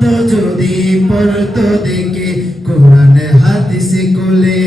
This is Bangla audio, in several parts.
জানতো যদি পড়তো দেখে, কোরআন হাদিসে কোলে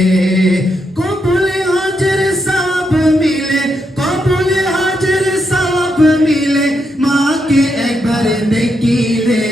কবুলে হাজের সব মিলে, কবুলে হাজের সব মিলে, মাকে একবার দেখিলে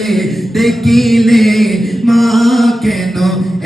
দেখিলে, মা কেন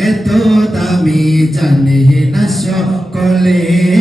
এত দামি জানে না সকলে?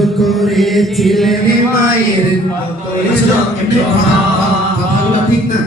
সহ্য করে ছিলেন মায়ের এমনি কথা- কথাগুলো ঠিক না?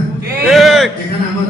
এখানে আমার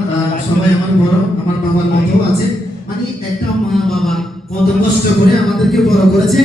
সবাই আমার বড় আমার বাবার মতো আছে। মানে একটা মা বাবা কত কষ্ট করে আমাদেরকে বড় করেছে।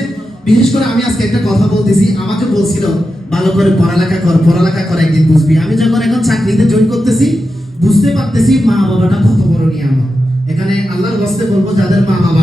বিশেষ করে আমি আজকে একটা কথা বলতেছি আমাকে বলছিল ভালো করে পড়ালেখা কর পড়ালেখা কর একদিন বুঝবি। আমি যখন এখন চাকরিতে জয়েন করতেছি বুঝতে পারতেছি মা বাবাটা কত বড় নিয়ামত। এখানে আল্লাহর বাস্তে বলব যাদের মা বাবা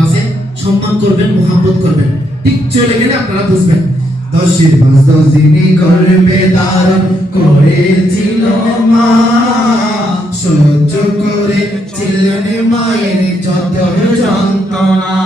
সম্মান করবেন মোহাম্মত করবেন। ঠিক চলে গেলে আপনারা বুঝবেন। দশের মাস দশ দিনই করবে ধারণ করেছিল মা। সহ্য করে ছিলেন মায়ের যত যন্ত্রণা।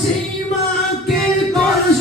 সেই মাকে কষ্ট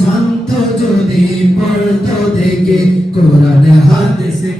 জানতো যদি পড়তো দেখে কোরআন হাদিসে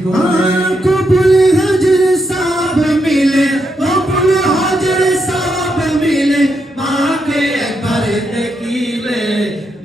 কবুল হাজর সব মিলে কবুল হাজর সব মিলে মাকে একবার দেখিলে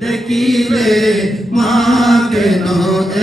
দেখিলে মা কেন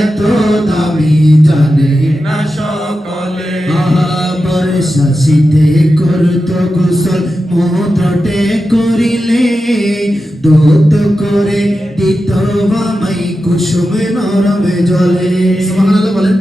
এত দামি জানে না সকলে। বর্ষা শীতে করত গোসল মোদ্রটে করিলে দোত করে দিত বামাই কুসুম নরম জলে। সুবহানাল্লাহ বলেন,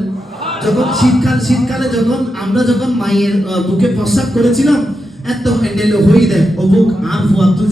যখন শীতকাল, শীতকালে যখন আমরা যখন মায়ের বুকে প্রস্রাব করেছিলাম, এত হ্যান্ডেল হই দেয় ও বুক আর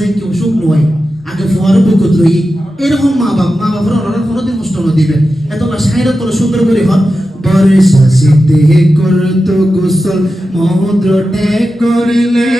যে কেউ সুখ নয়। আগে ফুয়ার বুকত লই, এরকম মা বাপ, মা বাবার অনার কোনোদিন কষ্ট না দিবেন এত না সাইরত করে সুন্দর করে হন বর্ষা শাসিতে করত গোসল মহুদ্রটে করলে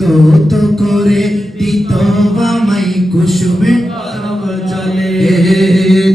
দোত করে দিত বামাই কুসুমে চলে।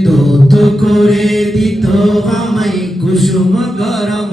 দোত করে দিত বামাই কুসুম গরম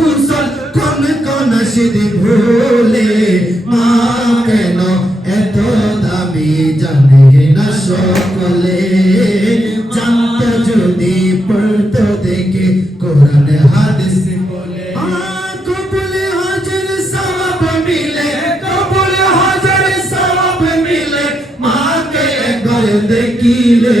দেখিলে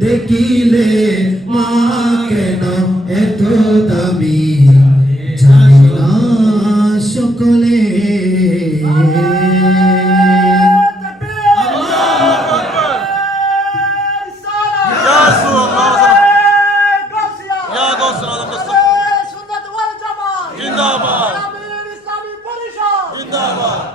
দেখিলে